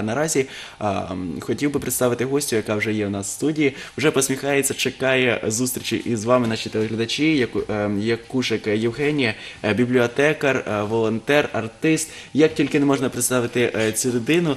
А наразі а, хотів би представити гостю, яка вже є у нас в студії. Вже посміхається, чекає зустрічі із вами, наші телеглядачі. Яку, е, Якушек Євгенія, е, бібліотекар, е, волонтер, артист. Як тільки не можна представити цю людину,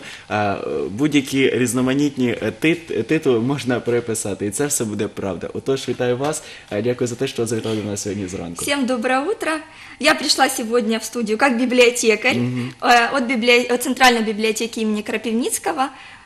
будь-які різноманітні тит- титули можна переписати, і це все буде правда. Отож, вітаю вас. Дякую за те, що завітали до нас сьогодні зранку. Всем доброе утро. Я пришла сегодня в студию как библиотекарь э, от, библи- от Центральной библиотеки имени.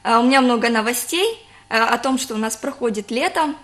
Э, У меня много новостей э, о том, что у нас проходит лето.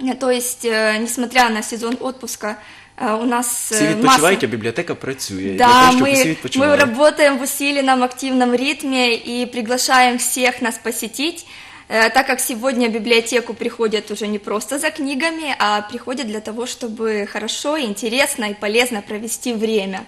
Э, То есть, э, несмотря на сезон отпуска, э, у нас Всі э, відпочивають, масса... а бібліотека працює. Да, для того, щоб всі мы, мы відпочивали. работаем в усиленном активном ритме и приглашаем всех нас посетить, э, так как сегодня в библиотеку приходят уже не просто за книгами, а приходят для того, чтобы хорошо, интересно и полезно провести время.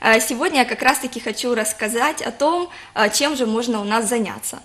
Э, Сегодня я как раз-таки хочу рассказать о том, э, чем же можно у нас заняться.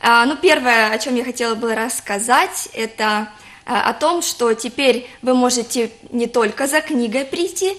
А, Ну, первое, о чем я хотела бы рассказать, это о том, что теперь вы можете не только за книгой прийти,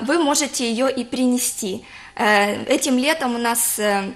вы можете ее и принести. Э, Этим летом у нас э,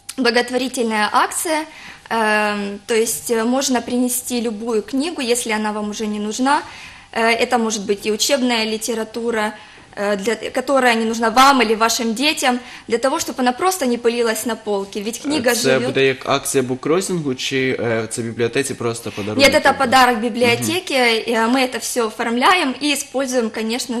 благотворительная акция, э, то есть э, можно принести любую книгу, если она вам уже не нужна. Э, Это может быть и учебная литература, для, которая не нужна вам или вашим детям, для того, чтобы она просто не пылилась на полке. Ведь книга Це живет. буде як акція буккросінгу, чи е, це бібліотеці просто подарунок? Нет, это подарок библиотеке, и, э, мы это все оформляем и используем, конечно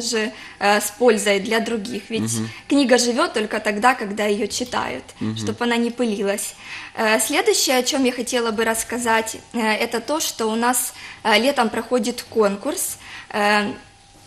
же, э, с пользой для других, ведь книга живет только тогда, когда ее читают, чтобы она не пылилась. Э, Следующее, о чем я хотела бы рассказать, э, это то, что у нас э, летом проходит конкурс э, э,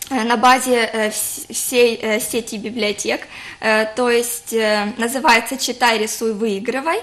на базе э, вс- всей э, сети библиотек, Э, то есть э, называется «Читай, рисуй, выигрывай».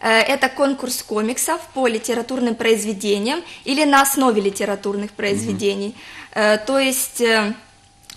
Э, Это конкурс комиксов по литературным произведениям или на основе литературных произведений. Э, То есть э,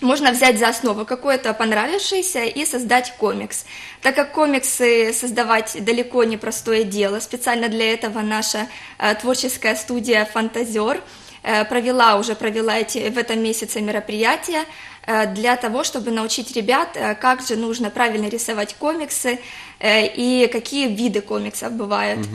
можно взять за основу какое-то понравившееся и создать комикс. Так как комиксы создавать далеко не простое дело, специально для этого наша э, творческая студия «Фантазер» э, провела, уже провела эти, в этом месяце мероприятия э, для того, чтобы научить ребят, э, как же нужно правильно рисовать комиксы э, и какие виды комиксов бывают.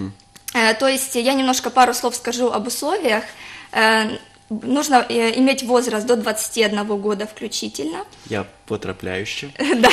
Э, То есть я немножко пару слов скажу об условиях. Э, Нужно э, иметь возраст до 21 года включительно. Я потрапляю ще. Да,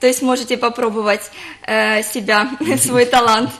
то есть можете попробовать э, себя, свой талант.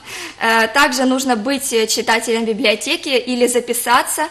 Э, также нужно быть э, читателем библиотеки или записаться, э,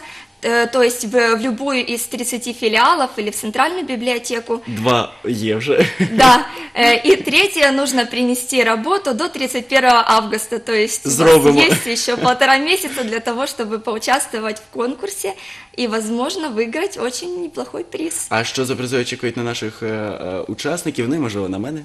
то есть в, в любую из 30 филиалов или в центральную библиотеку. Два є вже. Да, э, и третье, нужно принести работу до 31 августа, то есть у вас Зробимо. есть еще полтора месяца для того, чтобы поучаствовать в конкурсе и, возможно, выиграть очень неплохой приз. А що за призи очікують на наших е, е, учасників? Ну і можливо на мене.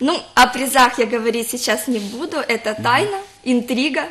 Ну, о призах я говорить сейчас не буду, это тайна, интрига.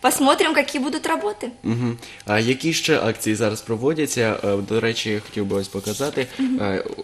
Посмотрим, які будуть роботи. Угу. А які ще акції зараз проводяться? Е, До речі, я хотів би ось показати Е, о,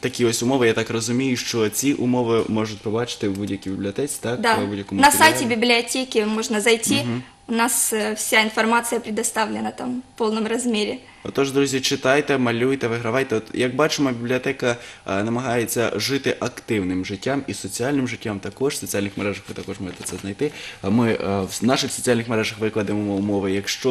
такі ось умови. Я так розумію, що ці умови можуть побачити в будь-якій бібліотеці, так? Да, В будь-якому на матеріалі. сайті библиотеки можно зайти, у нас э, вся информация предоставлена там в полном размере. Отож, друзі, читайте, малюйте, вигравайте. От, як бачимо, бібліотека е, намагається жити активним життям і соціальним життям також. В соціальних мережах ви також можете це знайти. А Ми е, в наших соціальних мережах викладемо умови. Якщо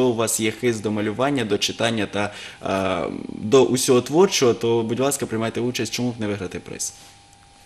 у вас є хист до малювання, до читання та е, до усього творчого, то будь ласка, приймайте участь, чому б не виграти приз.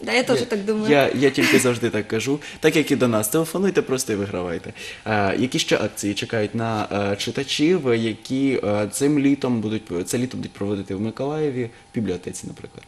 Да, я теж так думаю. Я, я тільки завжди так кажу, так як і до нас. Телефонуйте просто і вигравайте. Е, які ще акції чекають на е, читачів, які е, цим літом будуть це літо будуть проводити в Миколаєві в бібліотеці, наприклад.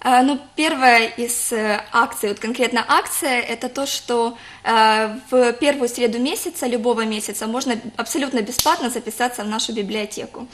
А, Ну, первая из э, акций, вот конкретно акция, это то, что э, в первую среду месяца, любого месяца, можно абсолютно бесплатно записаться в нашу библиотеку.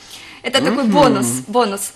Это такой бонус, бонус.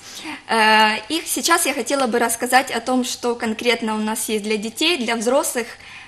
Э, И сейчас я хотела бы рассказать о том, что конкретно у нас есть для детей, для взрослых,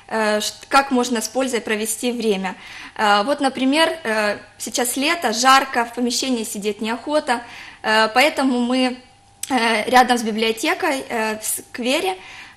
э, как можно с пользой провести время. Э, Вот, например, э, сейчас лето, жарко, в помещении сидеть неохота, э, поэтому мы э, рядом с библиотекой э, в сквере э,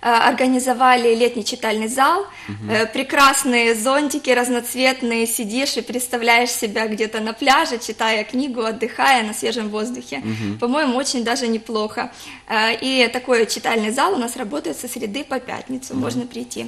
организовали летний читальный зал, Э, прекрасные зонтики разноцветные, сидишь и представляешь себя где-то на пляже, читая книгу, отдыхая на свежем воздухе. По-моему, очень даже неплохо. Э, И такой читальный зал у нас работает со среды по пятницу, можно прийти.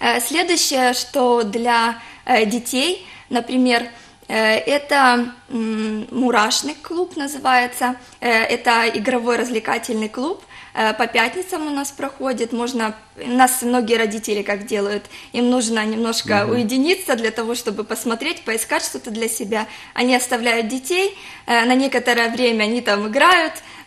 Э, Следующее, что для э, детей, например, э, это м, мурашный клуб называется, Э, это игровой развлекательный клуб, Э, по пятницам у нас проходит, можно, у нас многие родители как делают, им нужно немножко уединиться для того, чтобы посмотреть, поискать что-то для себя, они оставляют детей, э, на некоторое время они там играют,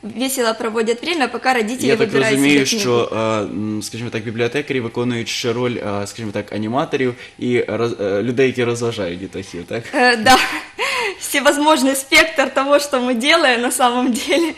весело проводят время, пока родители Я так выбирают розумію, себе що, книгу. е, м, скажімо так, бібліотекарі виконують ще роль, е, скажімо так, аніматорів і роз- е, людей, які розважають дітахів, так? Э, да, всевозможный спектр того, что мы делаем на самом деле.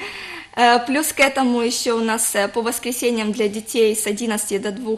Э, Плюс к этому еще у нас э, по воскресеньям для детей с 11 до 2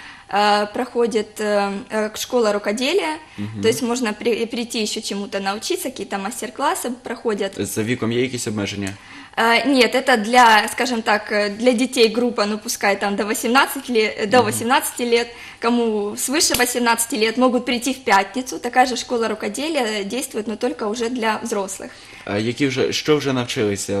э, проходит э, э, школа рукоделия, то есть можно при- прийти еще чему-то научиться, какие-то мастер-классы проходят. За віком є якісь обмеження? Э, Нет, это для, скажем так, э, для детей группа, ну пускай там до 18 лет, до 18 лет, кому свыше 18 лет, могут прийти в пятницу. Такая же школа рукоделия действует, но только уже для взрослых. А які вже що вже навчилися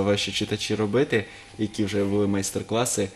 ваші читачі робити? Які вже були майстер-класи?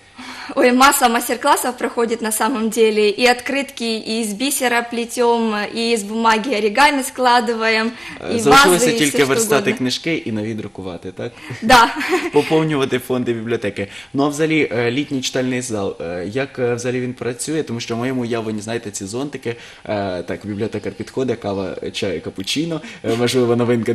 Ой, масса мастер-классов проходит на самом деле. И открытки и из бисера плетем, и из бумаги оригами складываем, Е, и Залишилося вазы, и тільки все, что верстати угодно. книжки і нові друкувати, так? Да. Поповнювати фонди бібліотеки. Ну а взагалі е, літній читальний зал, е, як е, взагалі він працює? Тому що в моєму уявленні, знаєте, ці зонтики, е, так, бібліотекар підходить, кава, чай, капучино, е, можливо, новинка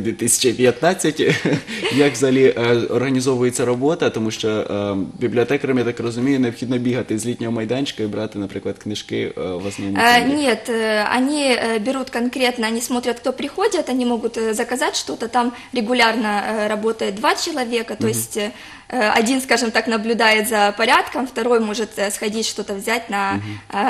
2015. Як взагалі е, організовується робота? Тому що е, бібліотекарам, я так розумію, необхідно бігати з літнього майданчика і брати, наприклад, книжки е, в основному. Э, фонді. Нет, э, они э, берут конкретно, они смотрят, кто приходит, они могут э, заказать что-то. Там регулярно э, работает два человека, То есть э, один, скажем так, наблюдает за порядком, второй может э, сходить что-то взять на э,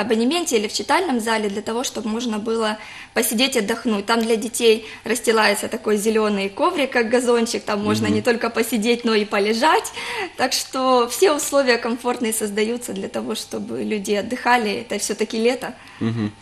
абонементе или в читальном зале для того, чтобы можно было посидеть, отдохнуть. Там для детей расстилается такой зеленый коврик, как газончик, там можно не только посидеть, но и полежать. Так что все условия комфортные создаются для того, чтобы люди отдыхали. Это все-таки лето. Мгм.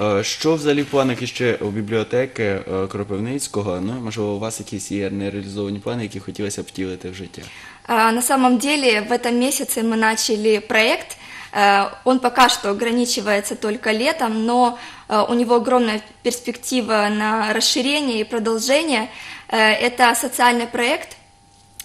Е, Що взагалі в планах іще у бібліотеки е, Кропивницького? Ну, можливо, у вас якісь є нереалізовані плани, які хотілося б втілити в життя? А, На самом деле в этом месяце мы начали проект. Э, Он пока что ограничивается только летом, но э, у него огромная перспектива на расширение и продолжение. Э, Это социальный проект, –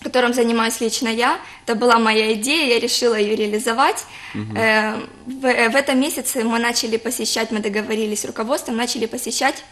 которым занимаюсь лично я. Это была моя идея, я решила ее реализовать. Э, В, в этом месяце мы начали посещать, мы договорились с руководством, начали посещать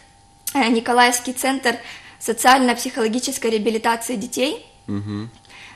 э, Николаевский центр социально-психологической реабилитации детей. Угу.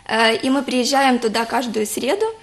Э, И мы приезжаем туда каждую среду э,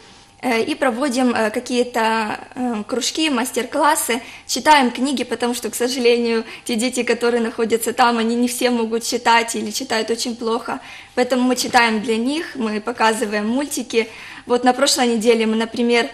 и проводим э, какие-то э, кружки, мастер-классы, читаем книги, потому что, к сожалению, те дети, которые находятся там, они не все могут читать или читают очень плохо. Поэтому мы читаем для них, мы показываем мультики. Вот на прошлой неделе мы, например,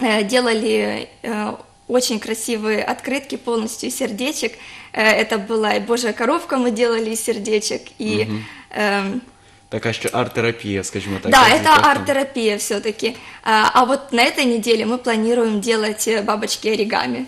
э, делали э, очень красивые открытки полностью из сердечек. Э, Это была и Божья коровка мы делали из сердечек, и... эм, Така ще арт-терапія, скажімо так. да, як это так, там. арт-терапия все-таки. А, а вот на этой неделе мы планируем делать э, бабочки оригами.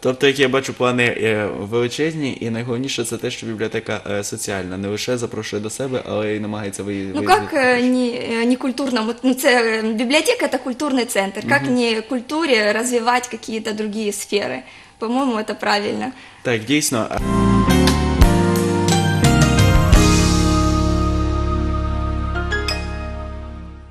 Тобто, як я бачу, плани е, величезні, і найголовніше це те, що бібліотека е, соціальна не лише запрошує до себе, але й намагається ви Ну как э, не, э, не культурному, ну, це, э, библиотека это культурный центр, как не культуре развивать какие-то другие сферы. По-моему, это правильно. Так, дійсно.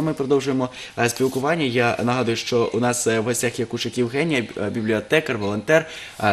Ну, ми продовжуємо е, спілкування. Я нагадую, що у нас е, в гостях є Кушик Євгенія, е, бібліотекар, волонтер.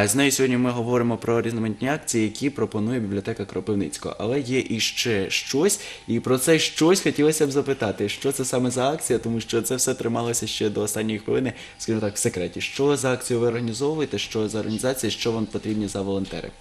З нею сьогодні ми говоримо про різноманітні акції, які пропонує бібліотека Кропивницького. Але є іще щось, і про це щось хотілося б запитати, що це саме за акція, тому що це все трималося ще до останньої хвилини, скажімо так, в секреті. Що за акцію ви організовуєте, що за організація, що вам потрібні за волонтери?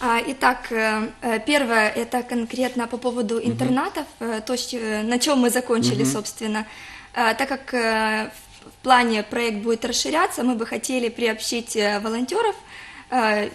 А, Итак, э, э, первое это конкретно по поводу интернатов, э, то, на чем мы закончили, собственно. Э, Так как в плане проект будет расширяться, мы бы хотели приобщить волонтеров,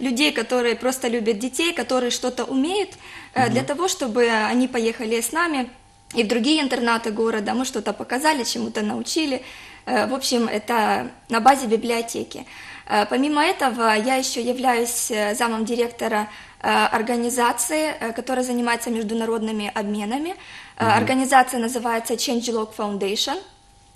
людей, которые просто любят детей, которые что-то умеют, э, для того, чтобы они поехали с нами и в другие интернаты города, мы что-то показали, чему-то научили. В общем, это на базе библиотеки. Э, Помимо этого, я еще являюсь э, замом директора э, организации, которая занимается международными обменами. Э, Организация называется Changelog Foundation.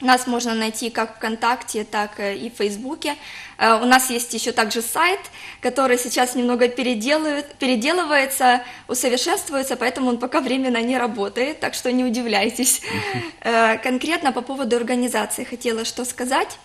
Нас можно найти как ВКонтакте, так и в Фейсбуке. У нас есть еще также сайт, который сейчас немного переделывает, переделывается, усовершенствуется, поэтому он пока временно не работает, так что не удивляйтесь. Конкретно по поводу организации хотела что сказать.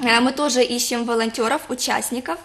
Э, Мы тоже ищем волонтеров, участников,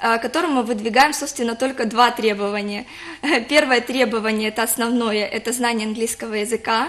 э, которым мы выдвигаем, собственно, только два требования. Первое требование, это основное, это знание английского языка,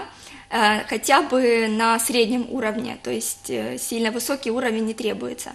э, хотя бы на среднем уровне, то есть сильно высокий уровень не требуется.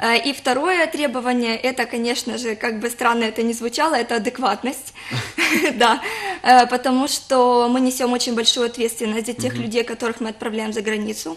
Э, И второе требование, это, конечно же, как бы странно это ни звучало, это адекватность, да, потому что мы несем очень большую ответственность за тех людей, которых мы отправляем за границу,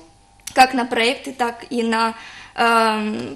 как на проекты, так и на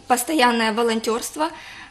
постоянное волонтерство.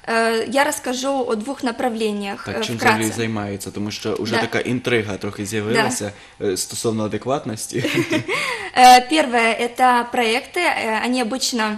Э, Я расскажу о двух направлениях Так, э, чим взагалі вкратце. займається? Тому що вже Да. така інтрига трохи з'явилася е, стосовно адекватності. Э, Первое – это проекты, э, они обычно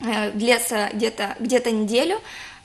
э, длятся где-то где неделю.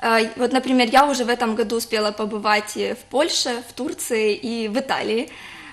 Э, Вот, например, я уже в этом году успела побывать э, в Польше, в Турции и в Италии.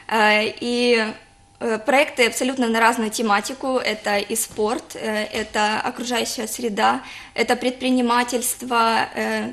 Э, И э, проекты абсолютно на разную тематику. Это и спорт, э, это окружающая среда, это предпринимательство, э,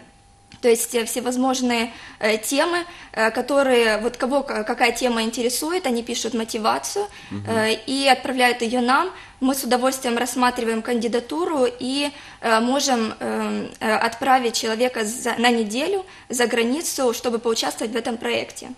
то есть э, всевозможные э, темы, э, которые, вот кого ка- какая тема интересует, они пишут мотивацию э, и отправляют ее нам. Мы с удовольствием рассматриваем кандидатуру и э, можем э, э, отправить человека на неделю за границу, чтобы поучаствовать в этом проекте.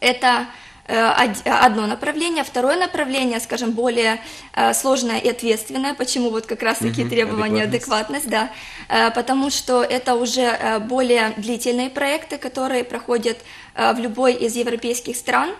Это э, од- одно направление. Второе направление, скажем, более э, сложное и ответственное. Почему вот как раз-таки Мгм, требования адекватность. адекватность, да, Э, потому что это уже э, более длительные проекты, которые проходят э, в любой из европейских стран,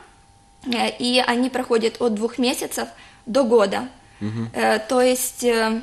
э, и они проходят от двух месяцев до года. Э, То есть э,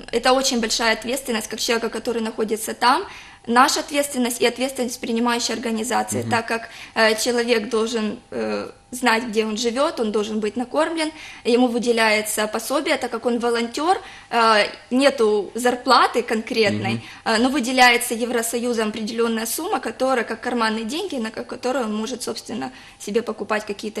это очень большая ответственность как человека, который находится там, наша ответственность и ответственность принимающей организации, так как э, человек должен э, знать, где он живет, он должен быть накормлен, ему выделяется пособие, так как он волонтер, э, нету зарплаты конкретной, э, но выделяется Евросоюзом определенная сумма, которая как карманные деньги, на ко- которые он может, собственно, себе покупать какие-то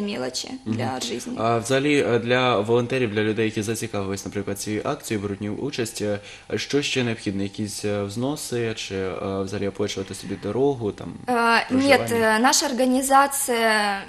мелочи для жизни. А взагалі е, для волонтерів, для людей, які зацікавились, наприклад, цією акцією, беруть в ній участь, е, що ще необхідно? Якісь е, взноси чи е, взагалі оплачувати собі дорогу? Там А, Нет, проживание? э, наша организация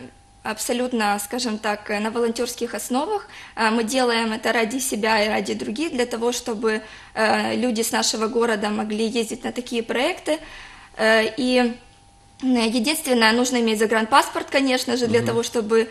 абсолютно, скажем так, э, на волонтерских основах. А, Мы делаем это ради себя и ради других, для того, чтобы э, люди с нашего города могли ездить на такие проекты. Э, И Единственное, нужно иметь загранпаспорт, конечно же, для того, чтобы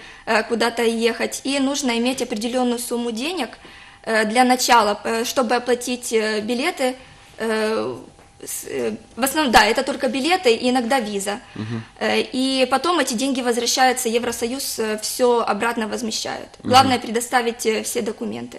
куда-то ехать, и нужно иметь определенную сумму денег для начала, чтобы оплатить билеты. э, с- э, В основном, да, это только билеты и иногда виза. Э, И потом эти деньги возвращаются, Евросоюз все обратно возмещает. Главное предоставить э, все документы.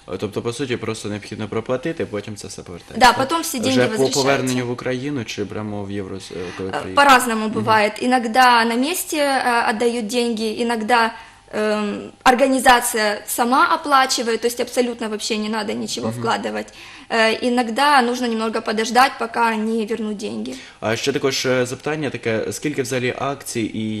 Е, Тобто, по суті, просто необхідно проплатити, потім це все повертається. Да, потім всі деньги Вже по возвращаються. поверненню в Україну чи прямо в євро, е, коли Э, приїхали? По-разному бывает. Иногда на месте э, отдают деньги, иногда эм, организация сама оплачивает, то есть абсолютно вообще не надо ничего вкладывать. Э, иногда нужно немного подождать, пока не вернут деньги. А ще також е, запитання таке: скільки взагалі акцій і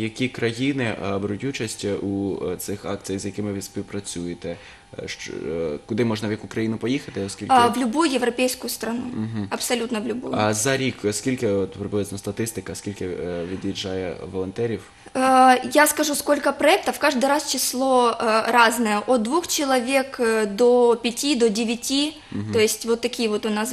які країни е, беруть участь у е, цих акціях, з якими ви співпрацюєте? Е, що- е, Куди можна в яку країну поїхати? Оскільки А, в любую европейскую страну, абсолютно в любую. а за рік скільки от, приблизно статистика, скільки е, від'їжджає волонтерів? Э, Я скажу, сколько проектов. Каждый раз число э, разное. От двух человек э, до пяти, до девяти. То есть вот такие вот у нас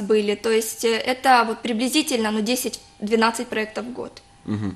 были. То есть э, это вот приблизительно ну, 10-12 проектов в год. Угу.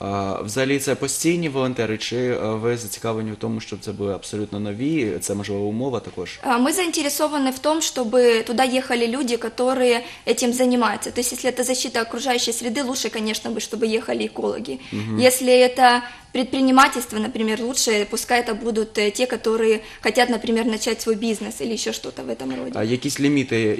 А, взагалі це постійні волонтери, чи е, ви зацікавлені в тому, щоб це були абсолютно нові? Це можливо умова також? А, Мы заинтересованы в том, чтобы туда ехали люди, которые этим занимаются. То есть, если это защита окружающей среды, лучше, конечно, бы, чтобы ехали экологи. Если это предпринимательство, например, лучше, пускай это будут э, те, которые хотят, например, начать свой бизнес или еще что-то в этом роде. А якісь ліміти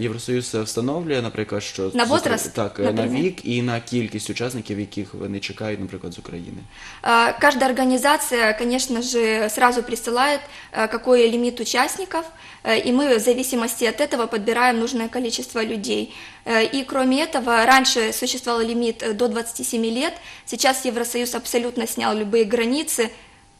Євросоюз встановлює, наприклад, що На возраст, так е, на наприклад? вік і на кількість учасників, яких вони чекають, наприклад, з України. А, Каждая организация, конечно же, сразу присылает, а, какой лимит участников, э, и мы в зависимости от этого подбираем нужное количество людей. Э, И кроме этого, раньше существовал лимит э, до 27 лет, сейчас Евросоюз абсолютно снял любые границы,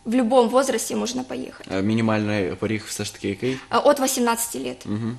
в любом возрасте можно поехать. Е, Мінімальний поріг все ж таки який? А, От 18 лет. Угу.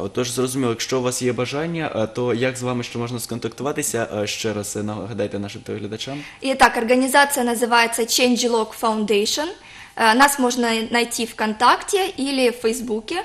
Отож, зрозуміло, якщо у вас є бажання, е, то як з вами ще можна сконтактуватися? Е, Ще раз е, нагадайте нашим телеглядачам. Итак, организация называется Changelog Foundation. Э, Нас можно найти ВКонтакте или в Фейсбуке.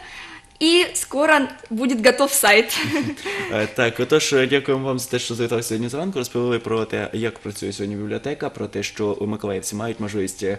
И скоро будет готов сайт. Е, Так, отож, е, дякуємо вам за те, що завітали сьогодні зранку. Розповіли про те, як працює сьогодні бібліотека, про те, що миколаївці мають можливість е,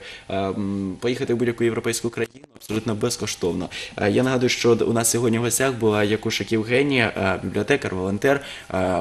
поїхати в будь-яку європейську країну абсолютно безкоштовно. Е, Я нагадую, що у нас сьогодні в гостях була Якушик Євгенія, бібліотекар, волонтер,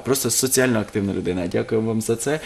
просто соціально активна людина. Дякуємо вам за це.